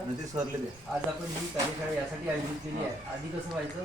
आज आपण ही कार्यशाळा यासाठी आयोजित केली आहे आधी कसं व्हायचं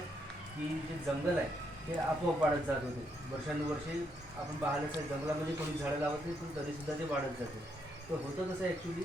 की जे जंगल आहे ते आपोआप वाढत जात होते. वर्षानुवर्षे आपण पाहिलंच आहे जंगलामध्ये कोणी झाडं लावत नाही पण तरीसुद्धा ते वाढत जाते तर होतं कसं ॲक्च्युली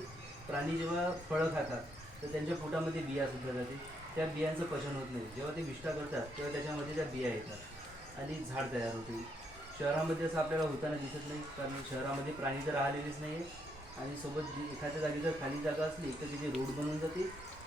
प्राणी जेव्हा फळं खातात तर त्यांच्या पोटामध्ये बिया सुद्धा जाते. त्या बियांचं पचन होत नाही. जेव्हा ते विष्ठा करतात तेव्हा त्याच्यामध्ये त्या बिया येतात आणि झाड तयार होते. शहरामध्ये असं आपल्याला होताना दिसत नाही कारण शहरामध्ये प्राणी तर राहिलेलेच नाही आहे आणि सोबत जी- एखाद्या जागी जर खाली जागा असली तर तिथे रोड बनून जाते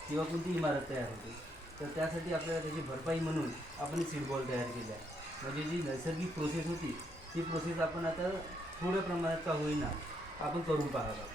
किंवा कोणती इमारत तयार होते तर त्यासाठी आपल्याला त्याची भरपाई म्हणून आपण सीडबॉल तयार केला आहे म्हणजे जी नैसर्गिक प्रोसेस होती ती प्रोसेस आपण आता थोड्या प्रमाणात का होईना आपण करून पाहत आहोत.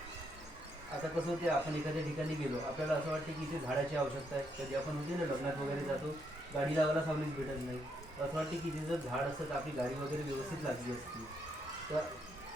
आता कसं होते आपण एखाद्या ठिकाणी गेलो आपल्याला असं वाटतं की इथे झाडाची आवश्यकता आहे. कधी आपण होते ना लग्नात वगैरे जातो गाडी लावायला सावलीच भेटत नाही. असं वाटते की इथे जर झाड असतं तर आपली गाडी वगैरे व्यवस्थित लागली असती. तर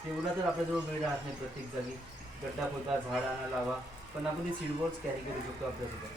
तेवढा तर आपल्याजवळ वेळ राहत नाही प्रत्येक जागी. गड्डा खोदा झाड आणा लावा. पण आपण ते सीडबॉल्स कॅरी करू शकतो आपल्यासोबत.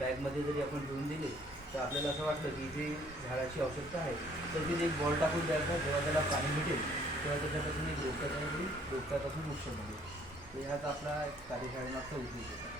बॅगमध्ये जरी आपण घेऊन दिले तर आपल्याला असं वाटतं की जे झाडाची आवश्यकता आहे तर तिथे एक बॉल टाकून द्यायचा जेव्हा त्याला पाणी भेटेल तेव्हा त्याच्यापासून एक रोपटा तयार रोपट्यापासून वृक्ष बनेल तर ह्याच आपला कार्यशाळेमागचा उद्देश होता.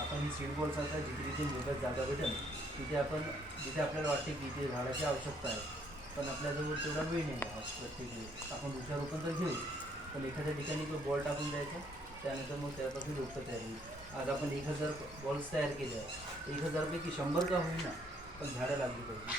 आपण ही सीड आता जिथे जिथे मोठ्यात जागा भेटेल तिथे आपण जिथे आपल्याला वाटते की इथे झाडाची आवश्यकता आहे पण आपल्याजवळ तेवढा वेळ नाही प्रत्येक वेळी आपण वृक्षारोपण तर घेऊ पण एखाद्या ठिकाणी तो बॉल टाकून द्यायचा. त्यानंतर मग त्यापासून रोपटं तयार. होईल आज आपण एक हजार बॉल्स तयार केले आहे एक हजारपैकी शंभर का होईना पण झाडं लागली पाहिजे.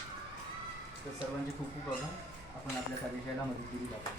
तर सर्वांचे खूप खूप आभार. आपण आपल्या कार्यशाळेला मदत केली. जातो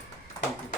थँक्यू